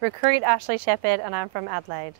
Recruit Ashlee Shepheard and I'm from Adelaide.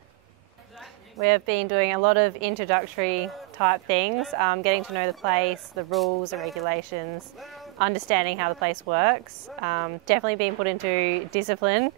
We've been doing a lot of introductory type things, um, getting to know the place, the rules, the regulations, understanding how the place works. Um, definitely being put into discipline.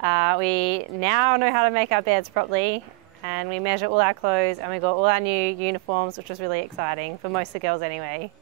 Uh, we now know how to make our beds properly and we measure all our clothes and we got all our new uniforms, which was really exciting for most of the girls anyway.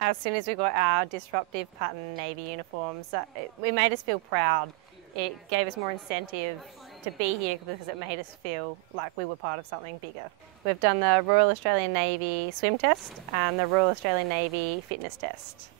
As soon as we got our disruptive pattern navy uniforms, uh, it made us feel proud. It gave us more incentive to be here because it made us feel like we were part of something bigger. We've done the Royal Australian Navy swim test and the Royal Australian Navy fitness test.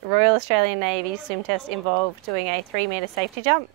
The Royal Australian Navy swim test involved doing a three metre safety jump,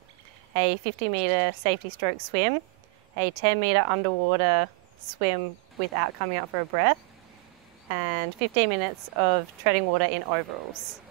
a 50 metre safety stroke swim, a 10 metre underwater swim without coming up for a breath, and 15 minutes of treading water in overalls.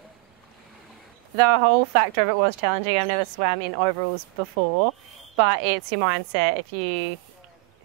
The whole factor of it was challenging. I've never swam in overalls before, but it's your mindset. If you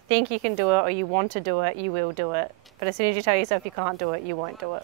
think you can do it or you want to do it, you will do it. But as soon as you tell yourself you can't do it, you won't do it.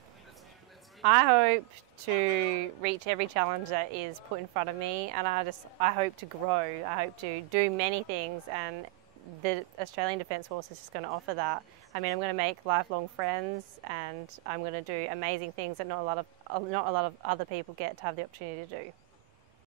I hope to reach every challenge that is put in front of me and I just I hope to grow. I hope to do many things and the Australian Defence Force is just going to offer that. I mean, I'm going to make lifelong friends, and I'm going to do amazing things that not a lot of not a lot of other people get to have the opportunity to do.